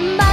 Bye.